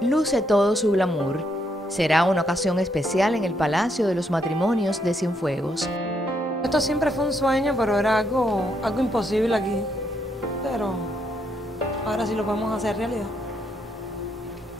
luce todo su glamour. Será una ocasión especial en el Palacio de los Matrimonios de Cienfuegos. Esto siempre fue un sueño, pero era algo, algo imposible aquí. Pero ahora sí lo podemos hacer realidad.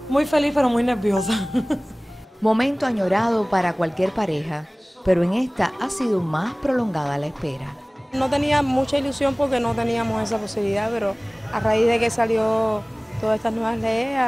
Muy feliz, pero muy nerviosa. Momento añorado para cualquier pareja, pero en esta ha sido más prolongada la espera. No tenía mucha ilusión porque no teníamos esa posibilidad, pero a raíz de que salió todas estas nuevas leyes,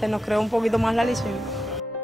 se nos creó un poquito más la ilusión.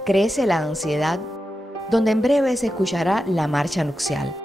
Crece la ansiedad, donde en breve se escuchará la marcha nupcial.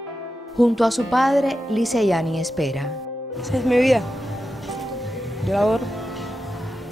Junto a su padre, Licia Yani espera. Esa es mi vida. Yo la adoro.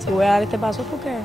Si voy a dar este paso porque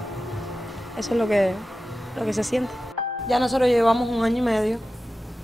eso es lo que, lo que se siente. Ya nosotros llevamos un año y medio,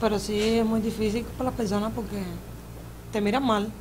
pero sí es muy difícil para las personas porque te miran mal.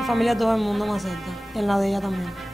Mi familia, todo el mundo me acepta, y en la de ella también.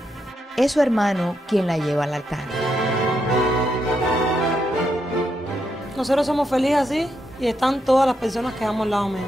Es su hermano quien la lleva al altar. Nosotros somos felices así y están todas las personas que damos al lado mío.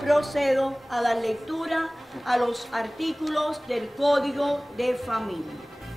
Procedo a dar lectura a los artículos del Código de Familia.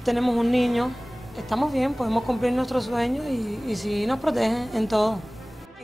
Tenemos un niño, estamos bien, podemos cumplir nuestros sueños y, y sí nos protegen en todo.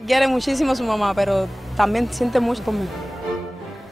Quiere muchísimo a su mamá, pero también siente mucho por mí.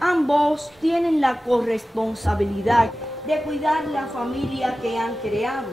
Ambos tienen la corresponsabilidad de cuidar la familia que han creado.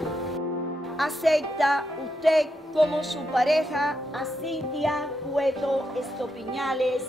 ¿Acepta usted como su pareja a Cintia Cueto Estopiñales?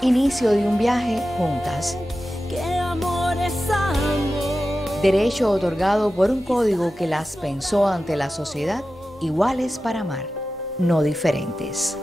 Inicio de un viaje juntas. Derecho otorgado por un código que las pensó ante la sociedad iguales para amar, no diferentes.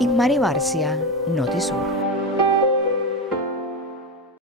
Inmari Barcia, Notisur.